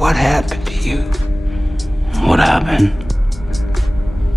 What happened to you? What happened?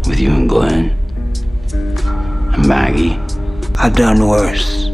With you and Glenn? And Maggie? I've done worse.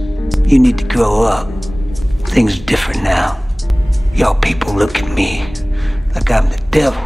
You need to grow up. Things are different now. Y'all people look at me like I'm the devil.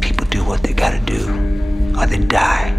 People do what they gotta do, or they die.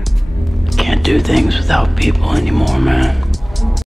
Can't do things without people anymore, man.